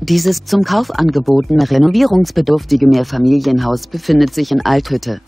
Dieses zum Kauf angebotene renovierungsbedürftige Mehrfamilienhaus befindet sich in Althütte.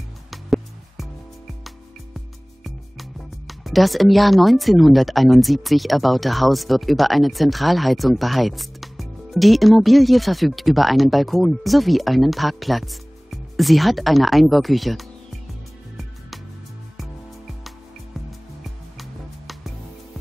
Das im Jahr 1971 erbaute Haus wird über eine Zentralheizung beheizt. Die Immobilie verfügt über einen Balkon sowie einen Parkplatz. Sie hat eine Einbauküche.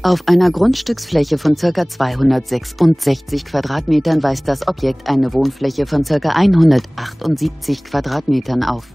Auf einer Grundstücksfläche von ca. 266 Quadratmetern weist das Objekt eine Wohnfläche von ca. 178 Quadratmetern auf.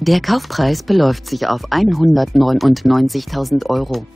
Der Kaufpreis beläuft sich auf 199.000 Euro.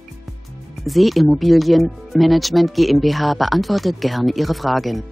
Seeimmobilien Management GmbH beantwortet gerne Ihre Fragen.